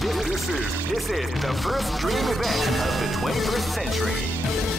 This is this is the first dream event of the 21st century.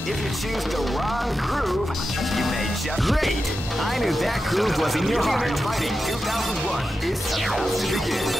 If you choose the wrong groove, you may just great. I knew that groove was in your heart. Fighting 2001 is about to begin.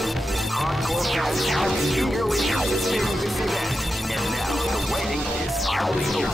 Hardcore fans have been eagerly anticipating this event, and now the waiting is finally over.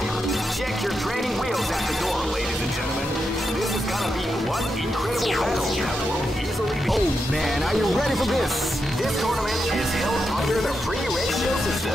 Check your training wheels at the door, ladies and gentlemen. This is gonna be one incredible battle that won't easily be. Oh man, are you ready for this? This tournament is held under the free ratio system.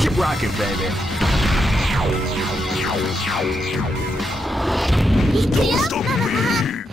Keep rocking, baby.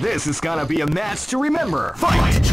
This is gonna be a match to remember. Fight!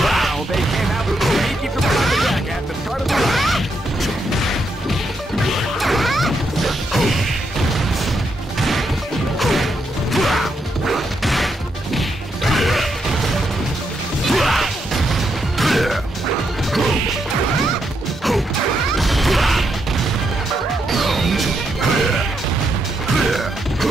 Wow, they came out with a sneaky surprise attack at the start of the round.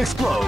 Explode.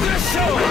This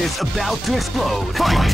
is about to explode. Fight!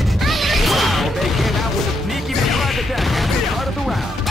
They came out with a sneaky surprise attack at the start of the round.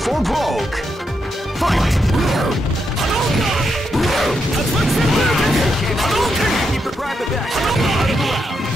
For broke. Fight! Start of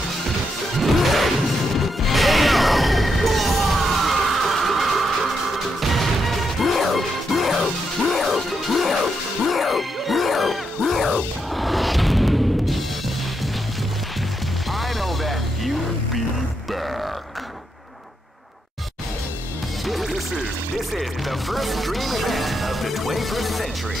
is the first dream event of the 21st century.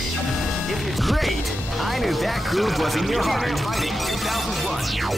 Great, I knew that groove was in your heart. Fighting 2001.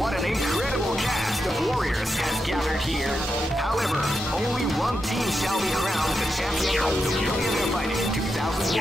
What an incredible cast of warriors has gathered here. However, only one team shall be crowned the champion of the Millionaire Fighting 2001.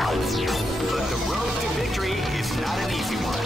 But the road to victory is not an easy one.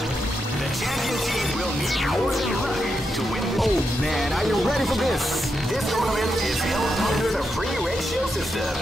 The champion team will need more than luck to win Oh man, are you ready for this? This tournament is held under the free ratio system.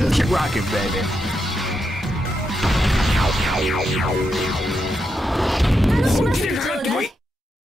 Let's rock it, baby.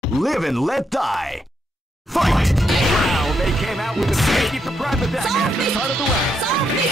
Live and let die. Fight! Wow, they came out with a sneaky surprise attack at the start of the round. Zombie!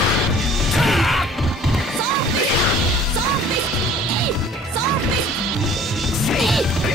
Zombie! Zombie! Zombie! Zombie!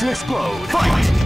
to explode. Fight!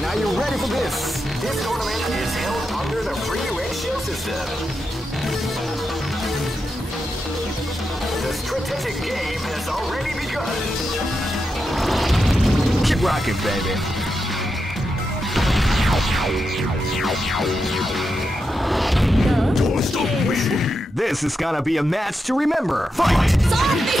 gonna be a match to remember. Fight! Zombie!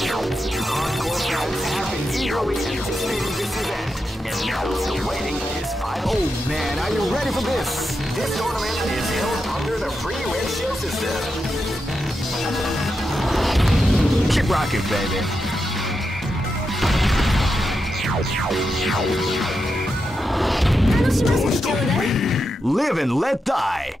Live and let die!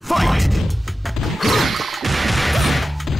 Fight!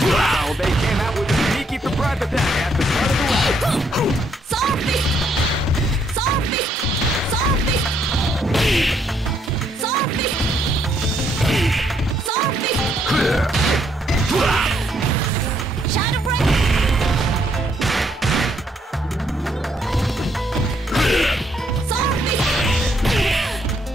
Wow, they came out with a sneaky for attack at the start of the round. Solve!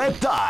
Let die.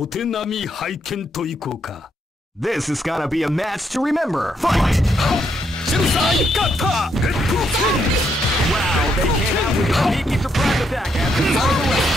お手並み拝見といこうか This is gonna be a match to remember. Fight! 純才ガッタヘッドキン Wow, they came out with a sneaky surprise attack at the start of the round.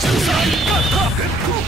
純才ガッタヘッド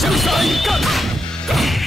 Suicide Gun!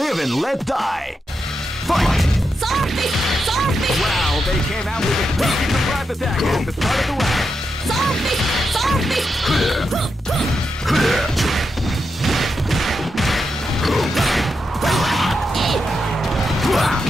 Live and let die. Fight! Wow, they came out with a sneaky surprise attack. At the start of the round. Shadow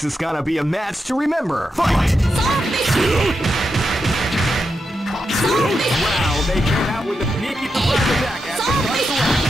This is gonna be a match to remember. Fight! Zombie! Wow, they came out with a sneaky surprise attack after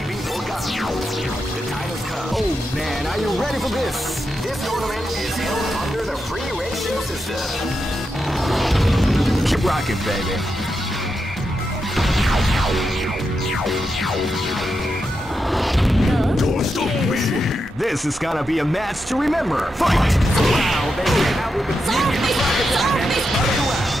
Gonna be a match to remember. Fight! Wow, they came out with a sneaky surprise attack at the start of the round.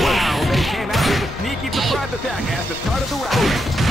Wow, they came out with a sneaky surprise attack at the start of the round.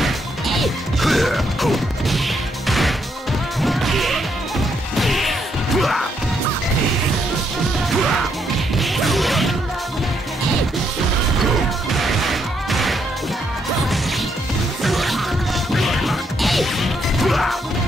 This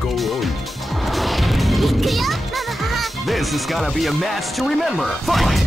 go on. This is gonna be a match to remember. Fight!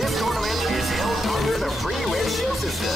This tournament is held under the free red shield system.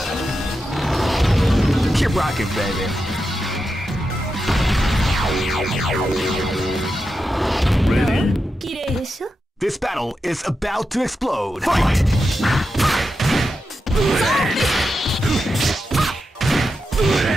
Keep rocking, baby. Ready? This battle is about to explode. Fight! Fight!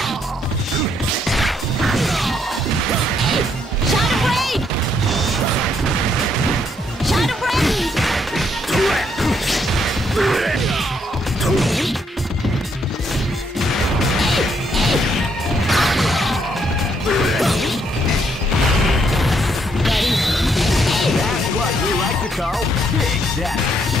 big damage.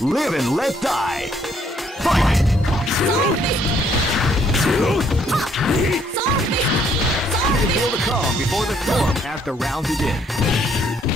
Live and let die. Fight! Zombie! Zombie! Feel the calm before the storm round.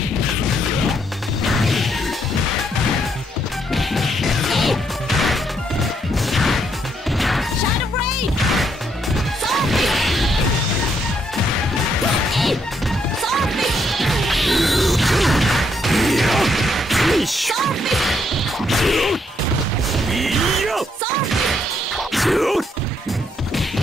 Stop it!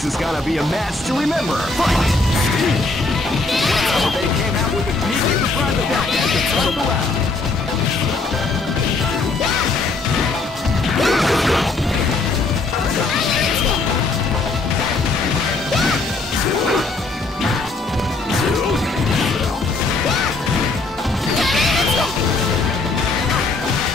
This is gonna be a match to remember. Fight! They came out with a the back the top of the round.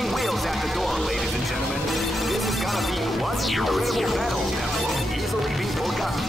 spinning wheels at the door, ladies and gentlemen. This is gonna be one incredible battle that will easily be forgotten.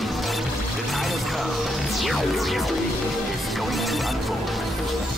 The time has come where new history is going to unfold.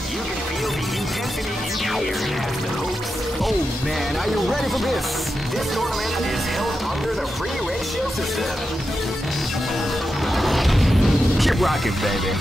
You can feel the intensity in the air as the hopes. Oh man, are you ready for this? This tournament is held under the free ratio system. Keep rocking, baby.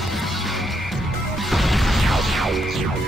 Ow, ow,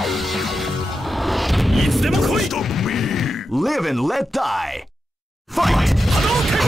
ow. いつでも来い Live and let die. Fight! 波動拳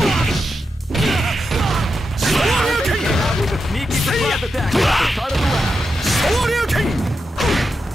昇竜拳 With a sneaky surprise attack at the start of the round. 昇竜拳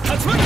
竜巻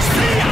せいや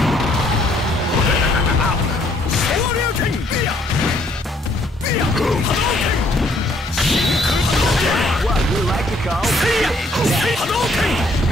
昇竜拳波動拳 What we like to call せいや波動拳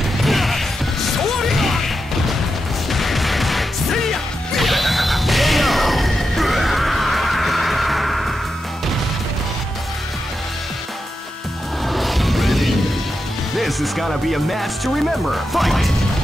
This is gonna be a match to remember. Fight!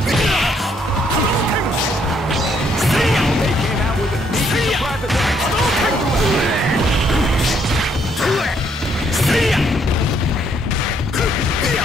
See ya! See ya! See ya! See ya!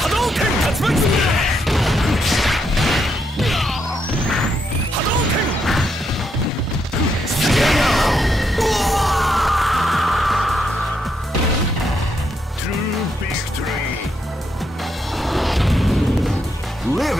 Hadouken! Hadouken!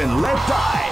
And let die.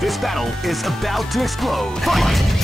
This battle is about to explode. Fight!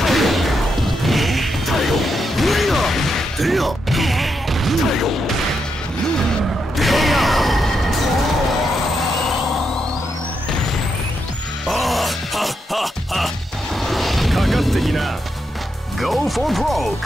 Go for broke!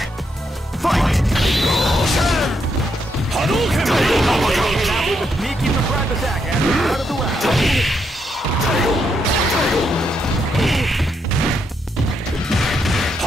Fight! Hadouken! Making the prime attack out of the way!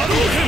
波動拳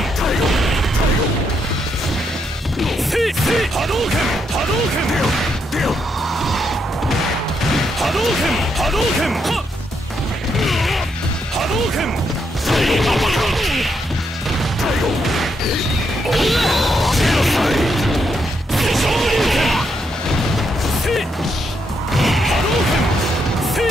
せいせい波動拳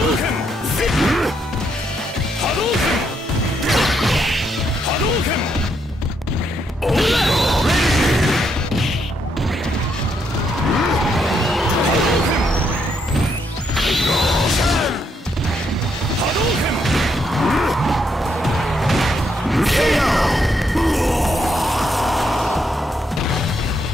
動拳波動拳波動拳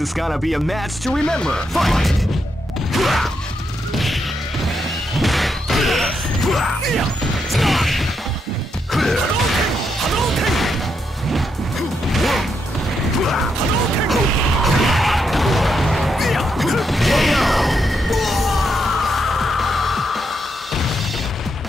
This is gonna be a match to remember. Fight!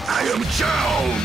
I am down!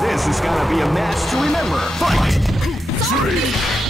This is gonna be a match to remember! Fight! Three.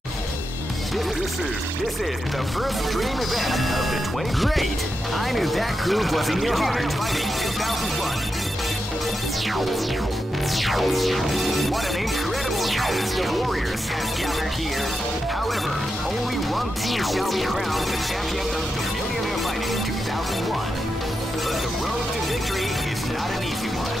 road to victory is not an easy one.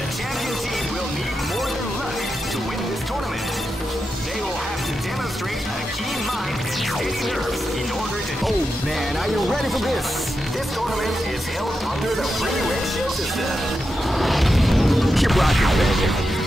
The champion team will need more than luck to win this tournament. They will have to demonstrate a keen mind and nerves in order to... Oh man, are you ready for this? This tournament is held under the free ratio system. Keep rocking, baby.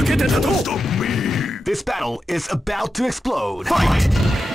受けて立とう This battle is about to explode. Fight! Fight.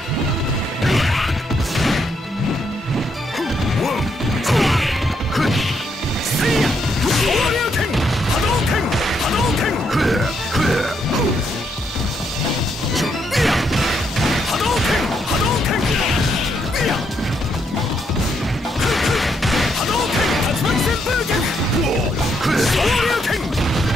Warrior!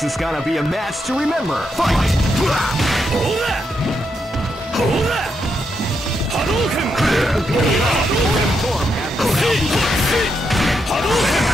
This is gonna be a match to remember. Fight! Hold that! Hold that! Hadouken! Hadouken form Hadouken!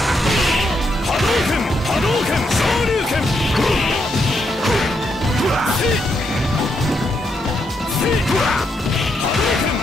Hadouken! Hadouken! Shoryuken! Hadouken! Hadouken!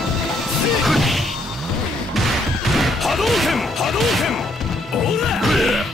Hadouken! Hadouken! Hold that!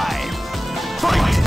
Fight!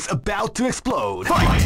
is about to explode. Fight!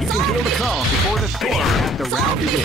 You can the calm before the storm. The round begins.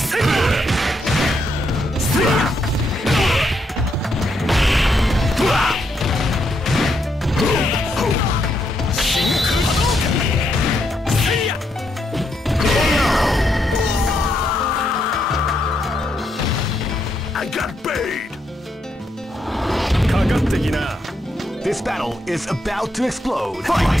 is about to explode. Fight!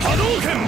Hadouken!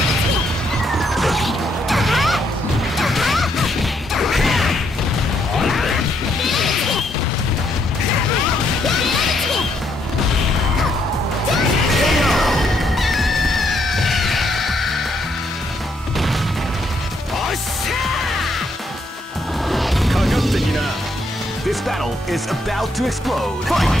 is about to explode. Fight!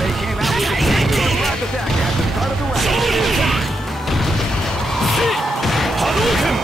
They came out with a attack at the start of the round. Hadouken!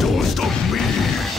Don't stop me!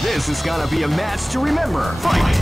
This is gonna be a match to remember! Fight!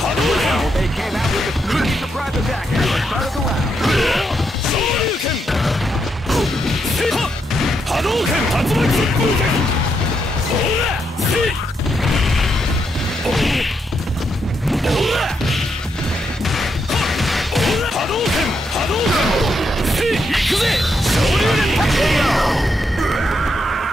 Hadouken! They came out with a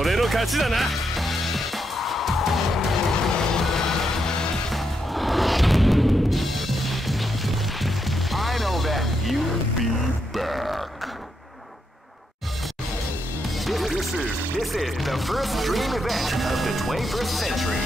俺の勝ちだな。This is the first dream event of the 21st century.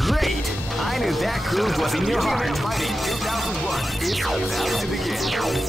Great! I knew that groove was in your heart. Fighting 2001 is about to begin.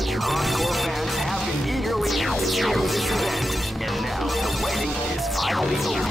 Your hardcore fans have been eagerly anticipating this event, and now the waiting is finally over.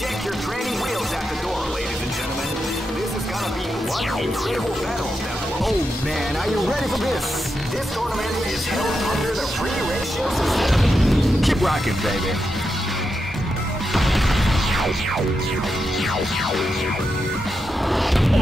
Check your training wheels at the door, ladies and gentlemen. This is gonna be one incredible battle that will Oh man, are you ready for this? this tournament is held under the free ratio system. Keep rocking, baby.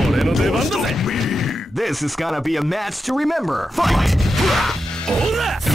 俺の出番だぜ This is gonna be a match to remember. Fight! Ora! Si!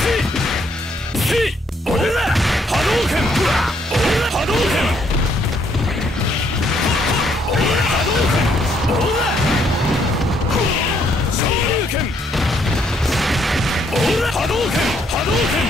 Si! Si! Ora! Hadouken! Ora! Hadouken! Ora! Hadouken! Ora! Shoryuken! Ora! Hadouken! Hadouken!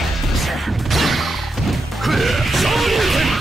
Shoryuken!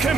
剣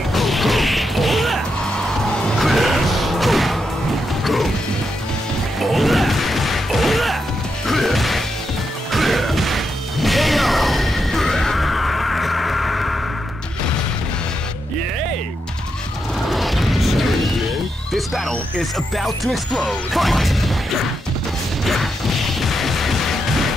battle is about to explode. Fight!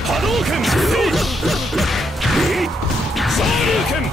Hadouken! Sarduken!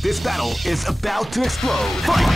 This battle is about to explode. Fight!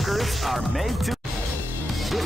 Packers are made to.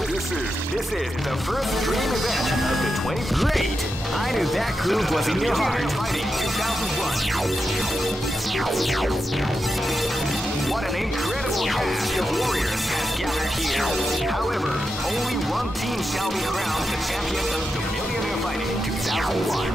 This is this is the first dream event of the 20th. Great! I knew that groove was in your heart. Fighting 2001. What an incredible cast of warriors has gathered here. However, only one team shall be crowned the champion of the Millionaire Fighting 2001.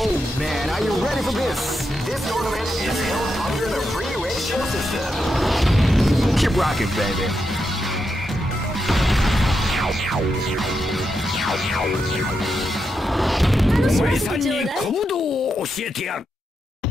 oh man, are you ready for this? This tournament is held under the free ratio system keep rocking, baby.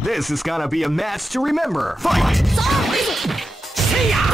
This is gonna be a match to remember. Fight! See ya!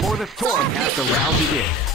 Before the storm as the round begins.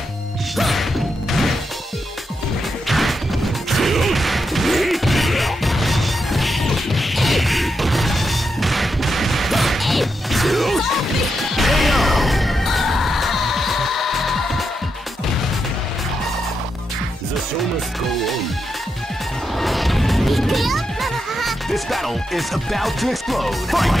Battle is about to explode. Fight!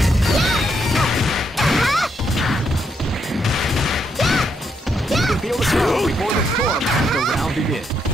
You can feel the calm before the storm as the round begins.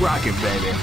rocket, rocking, baby.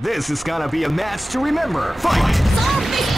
This is gonna be a match to remember. Fight! Zombie!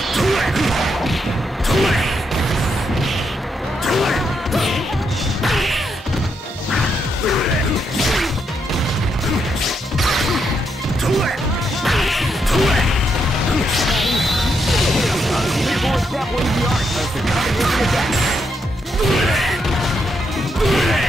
That was the art of the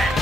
cutting.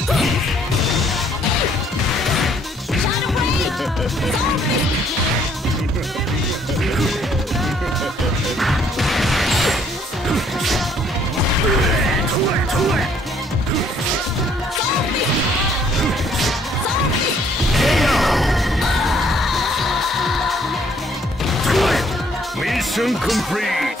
Mission complete!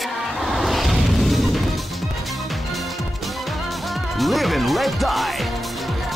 Live and let die!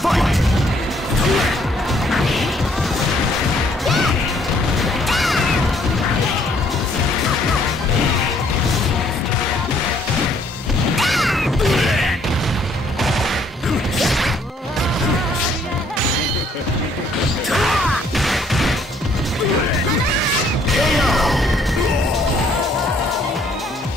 Fight!